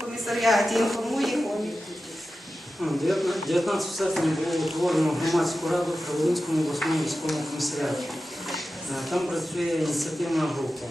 комісаріаті інформує ходить. 19 серпня було утворено громадську раду при Волинському обласному військовому комісаріаті. Е, Там працює ініціативна група.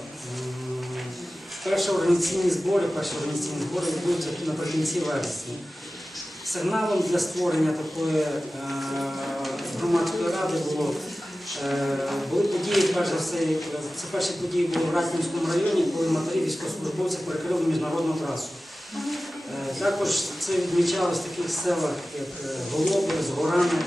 Перші організаційні збори, перші організаційні збори відбудуться наприкінці вересня. Сигналом для створення такої е, громадської ради було е, були події, перш все, це перші події були в Ратнівському районі, коли матері військовослужбовців перекрили міжнародну трасу. Е, Також це відмічалось в таких селах, як е, Голоби, Згорани.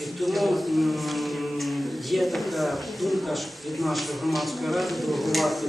І тому є така думка від нашої громадської ради делегувати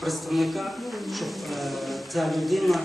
представника, щоб е, ця людина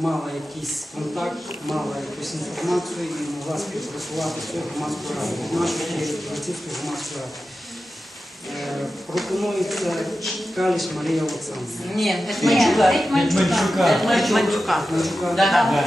мала якийсь контакт, мала якусь інформацію і могла співпрацювати з цією громадською радою, Києво-Францівської громадської ради. Е, Пропонується Каліш Марія Олександрівна. Ні, Гетьманчука. Гетьманчука. Гетьманчука. Гетьманчука.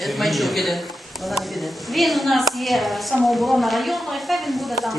Гетьманчук іде. Вона не піде. Він у нас є самооборона району, і хай він буде там.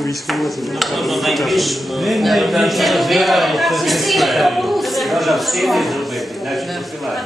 Ну, найбільш Він найбільше Це людина, яка розбирається. всі встигне зробити, далі посилає.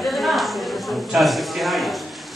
Час не встигає.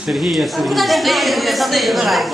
Сергія Сергій. Ти, ти, вибирай.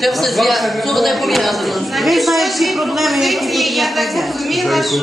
Це, все зв'язано, це не пов'язано. Ви знаєте всі проблеми, які тут Я так зрозуміла, що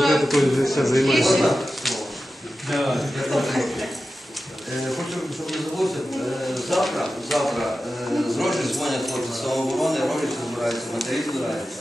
Е, Хочу, щоб не забувся, е, завтра, завтра е, з Рожі дзвонять хлопці самооборони, Рожі збираються, матері збираються.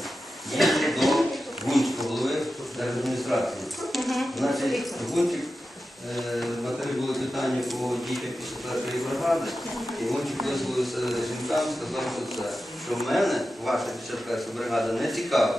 Їдуть до Гунчика, голови держадміністрації. Значить, Гунчик, е, матері були питання по дітях після першої бригади, і висловився жінкам, сказав, що це, що мене, ваша 51 бригада, не цікавить.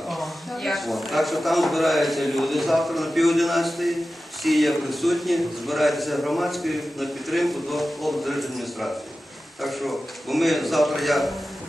От, Так що там збираються люди завтра на пів одинадцятої, всі є присутні, збирайтеся громадською на підтримку до облдержадміністрації. Так що, бо ми завтра, я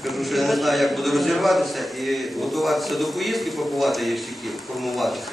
кажу, що я не знаю, як буде розірватися і готуватися до поїздки, пакувати ящики, формуватися,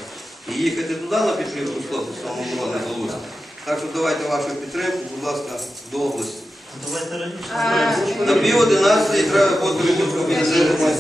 і їхати туди на підтримку хлопців самооборони до Луцька. Так що давайте вашу підтримку, будь ласка, до області. На пів одинадцятої треба бути в Луцьку біля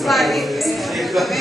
Славі,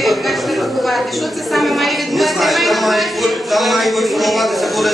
ви кажете рахувати, що це саме має Не відбуватися? знаю, Має там має відбуватися- бути, там має бути формуватися буде,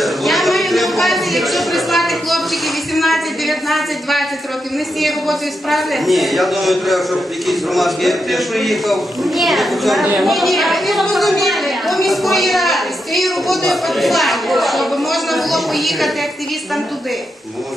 20 років, вони з цією роботою справляться? Ні, я думаю, треба, щоб якийсь громадський актив приїхав. Ні, Ні, ні, ви зрозуміли, до міської ради з цією роботою пакування, щоб можна було поїхати активістам туди.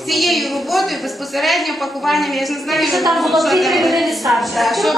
З цією роботою безпосередньо пакуванням, я ж не знаю, Що там було дві години старше. Щоб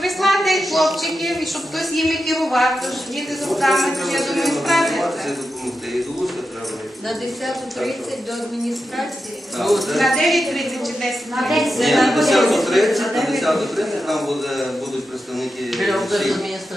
прислати хлопчиків і щоб хтось їми керував, тож діти з руками, я думаю, Це справляться. допомогти. І до Луцька треба. На 10.30 до адміністрації. Так, На 9.30 чи 10? На 10. Ні, на 10.30, на 10.30 там буде, будуть представники Біля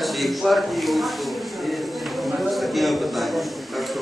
всіх, партій і з такими питаннями. Так що,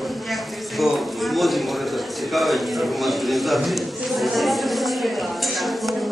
хто в змозі може так цікавить громадську організацію.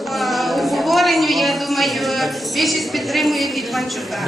Е, Обговоренню, я думаю, більшість підтримує від Манчука.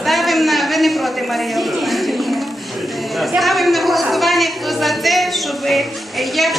Ставимо на, ви не проти, Марія Олександрівна? Е, Ставимо на щоб е, як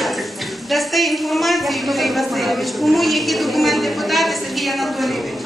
дасте інформацію, Юрій Васильович, кому які документи подати, Сергій Анатолійович.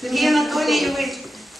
Сергій Анатолійович,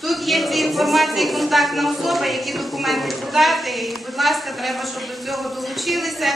тут є ця інформація і контактна особа, які документи подати. І, будь ласка, треба, щоб до цього долучилися.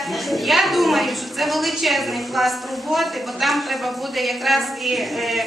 Я думаю, що це величезний пласт роботи, бо там треба буде якраз і е,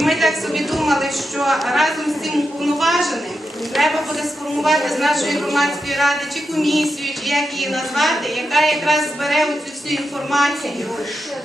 ми так собі думали, що разом з цим уповноваженим треба буде сформувати з нашої громадської ради чи комісію, чи як її назвати, яка якраз збере оцю всю інформацію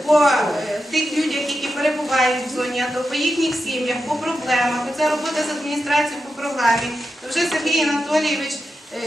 по е, тих людях, які перебувають в зоні АТО, по їхніх сім'ях, по проблемах. Це робота з адміністрацією по програмі. Вже Сергій Анатолійович. е,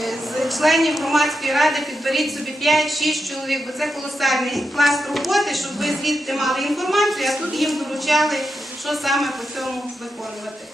З членів громадської ради підберіть собі 5-6 чоловік, бо це колосальний пласт роботи, щоб ви звідти мали інформацію, а тут їм доручали, що саме по цьому виконувати.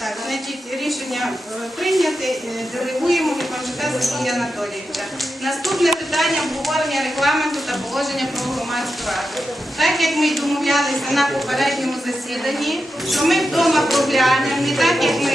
Так, значить, рішення е, прийняте, е, делегуємо від Панчука Сергія Анатолійовича. Наступне питання обговорення регламенту та положення про громадську раду. Так як ми домовлялися на попередньому засіданні, що ми вдома проглянемо, не так як ми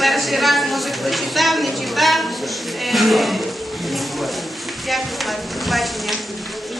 перший раз, може хто читав, не читав. Е, Дякую, до побачення.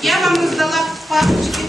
Я вам роздала папочки.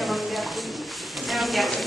Я вам дякую. Я вам дякую.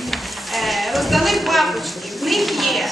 Роздали папочки є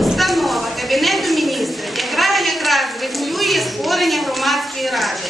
установа Кабінету міністрів, яка якраз регулює створення громадської ради.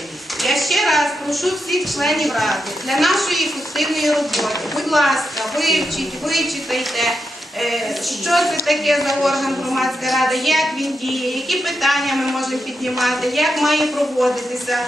Я ще раз прошу всіх членів ради для нашої ефективної роботи. Будь ласка, вивчіть, вичитайте. Е, що це таке за орган громадської ради, як він діє, які питання ми можемо піднімати, як має проводитися.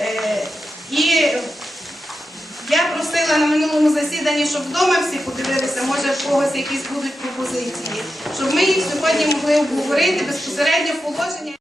Е, і на минулому засіданні, щоб вдома всі подивилися, може в когось якісь будуть пропозиції, щоб ми їх сьогодні могли обговорити безпосередньо в положення.